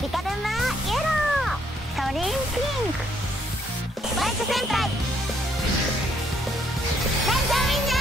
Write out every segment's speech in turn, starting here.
ピカルマイエロートリンピンクバイ！ク戦隊ライトウィンナ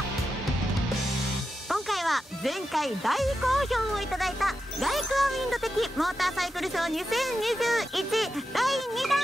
ー今回は前回大好評をいただいたライクアウィンド的モーターサイクルショー2021第2弾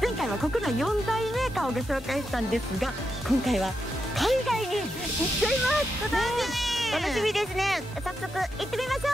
前回は国内4大メーカーをご紹介したんですが今回は海外に行っちゃいます楽しみですね。早速行ってみましょ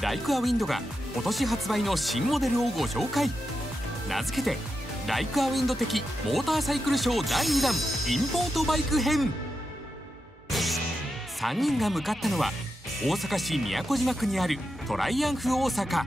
う。ライクアウィンドが今年発売の新モデルをご紹介。名付けてライクアウィンド的モーターサイクルショー第2弾インポートバイク編。3人が向かったのは大阪市都島区にあるトライアンフ大阪。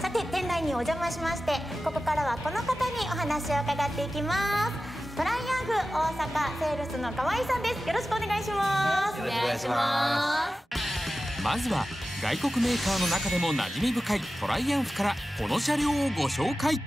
さて店内にお邪魔しましてここからはこの方にお話を伺っていきますトライアンフ大阪セールスの河合さんです。よろしくお願いします。よろしくお願いします。まずは外国メーカーの中でも馴染み深いトライアンフからこの車両をご紹介。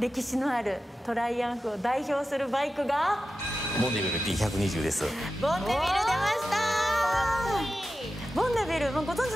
歴史のあるトライアンフを代表するバイクがボンデビル T120 です。ボンデビル出まし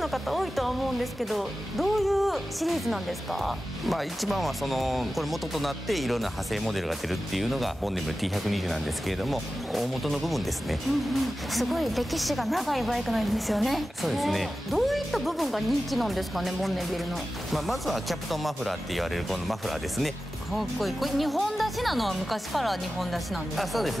の方多いとは思うんですけどどういうシリーズなんですか？まあ一番はそのこれ元となっていろんな派生モデルが出るっていうのがボンネビル T120 なんですけれども大元の部分ですね、うんうん、すごい歴史が長いバイクなんですよね。そうですね。どういった部分が人気なんですかねボンネビルの、まあ、まずはキャプトンマフラーって言われるこのマフラーですね。かっこいい。これ日本出しなのは昔から日本出しなんですか？あそうです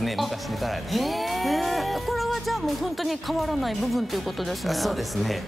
ね。昔から。へえこれはじゃあもう本当に変わらない部分ということですね。そうですね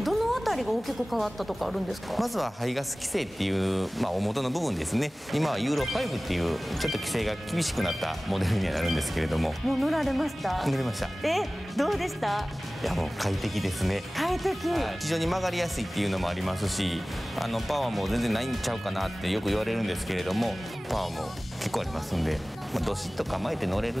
どの辺りが大きく変わったとかあるんですか？まずは排ガス規制っていう、まあ、大元の部分ですね。今はユーロ5っていうちょっと規制が厳しくなったモデルにはなるんですけれども。もう乗られました？乗りました。えどうでした？いやもう快適ですね。快適、はい、非常に曲がりやすいっていうのもありますしあのパワーも全然ないんちゃうかなってよく言われるんですけれどもパワーも結構ありますんでまあ、どしっと構えて乗れるっ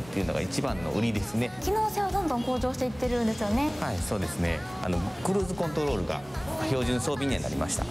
ていうのが一番の売りですね。機能性はどんどん向上していってるんですよね。はいそうですね。あのクルーズコントロールが標準装備になりました。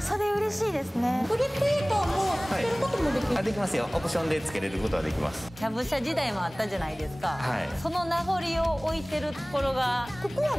それ嬉しいですね。グリップヒーターもつけることもできる、はい、あできますよ。オプションでつけれることはできます。キャブ車時代もあったじゃないですか、はい、その名残を置いてるところがここは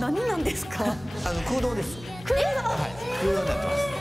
何なんですか？あの空洞です。空洞？はい。空洞になってます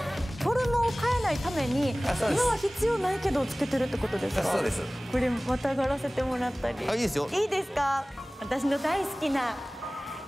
フォルムを変えないために今は必要ないけどつけてるってことですか？そうです。これまたがらせてもらったり。あいいですよ。いいですか？私の大好きな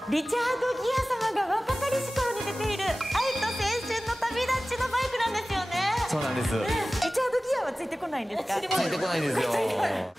リチャード・ギア様が若かりし頃に出ている愛と青春の旅立ちのバイクなんですよね。そうなんです、ね、リチャード・ギアはついてこないんです。かついてこないですよ。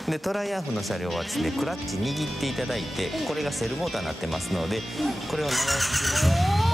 でトライアンフの車両はですねクラッチ握っていただいてこれがセルモーターになってますのでこれを流して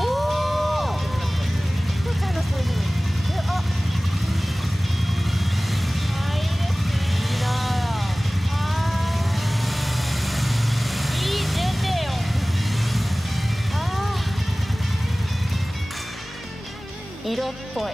色っぽい。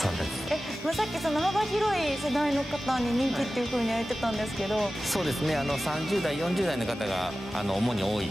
そうです。えもうさっきその幅広い世代の方に人気っていうふうに言われてたんですけど、そうですね。あの30代40代の方があの主に多い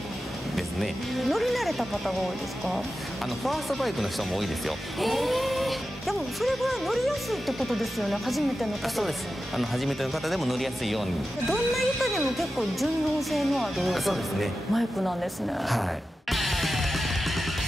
ですね。乗り慣れた方が多いですか？あのファーストバイクの人も多いですよ。えー、でもそれぐらい乗りやすいってことですよね。初めての方。そうです。あの初めての方でも乗りやすいように。どんな人にも結構順応性のあるそうですね。マイクなんですね。はい。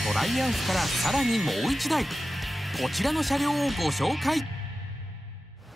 トライアンフからさらにもう一台こちらの車両をご紹介。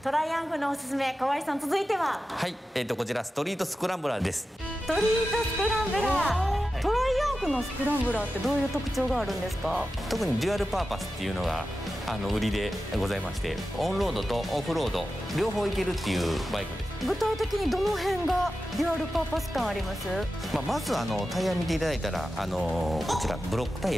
トライアンフのおすすめ河合さん続いては？はいえっ、ー、とこちらストリートスクランブラーです。ストリートスクランブラー。トライアンフのスクランブラーってどういう特徴があるんですか？特にデュアルパーパスっていうのがあの売りでございましてオンロードとオフロード両方いけるっていうバイクです。具体的にどの辺がデュアルパーパス感あります、まあ、まずあのタイヤ見ていただいたらあのこちらブロックタイ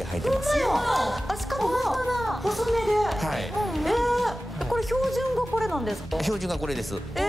ヤ入ってます。あしかも細めで。はい、えー、これ標準がこれなんですか？標準がこれです。え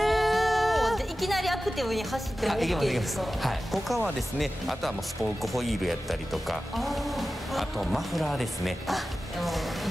ー、いきなりアクティブに走っても OK ですかはい。他はですねあとはもうスポークホイールやったりとかあとマフラーですね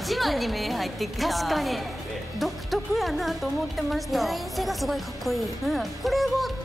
一番に目入ってきた。確かに。独特やなと思ってました。デザイン性がすごいかっこいい、ね、これ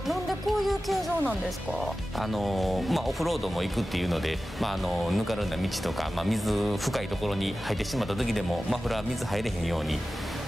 はなんでこういう形状なんですか？あのまあオフロードも行くっていうので、まあ、あのぬかるんだ道とか、まあ、水深いところに入ってしまった時でもマフラー水入れへんように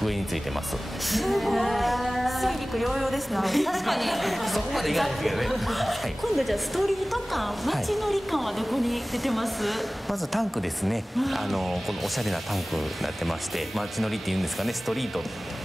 上についてます。すごい水陸両用ですね。確かに。そこまでいかないですけどね、はい、今度じゃあストーリーとか街乗り感はどこに出てます、まずタンクですね、あのこのおしゃれなタンクになってまして街乗りっていうんですかね。ストリート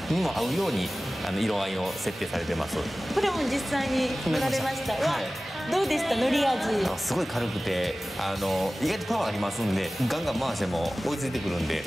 にも合うようにあの色合いを設定されてます。これも実際に乗られました。はい。どうでした？乗り味。すごい軽くてあの意外とパワーありますんでガンガン回しても追いついてくるんで。へえ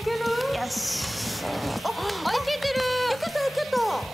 いける。よしあいけてる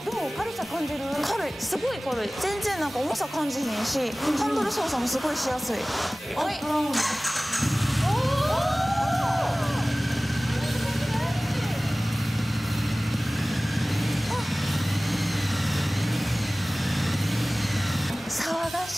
どう軽さ感じる。軽い。すごい軽い。全然なんか重さ感じへんしハンドル操作もすごいしやすい。はい。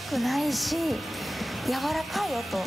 くないし柔らかい音。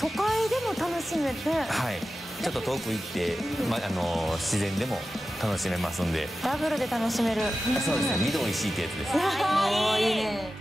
都会でも楽しめて。はい。ちょっと遠く行って、まあの自然でも楽しめますんで。ダブルで楽しめる。そうですね。二度おいしいってやつです。いいね。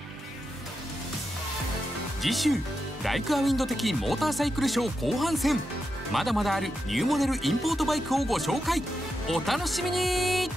次週ライクアウィンド的モーターサイクルショー後半戦。まだまだあるニューモデルインポートバイクをご紹介。お楽しみに。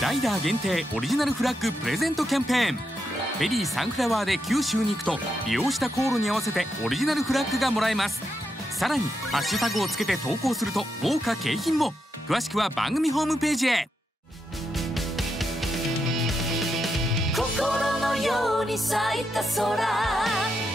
ライダー限定オリジナルフラッグプレゼントキャンペーン。フェリーサンフラワーで九州に行くと利用した航路に合わせてオリジナルフラッグがもらえます。さらにハッシュタグをつけて投稿すると豪華景品も詳しくは番組ホームページへ。心のように咲いた空。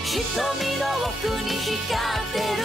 瞳の奥に光ってる。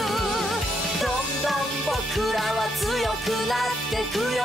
どんどん僕らは強くなってくよ。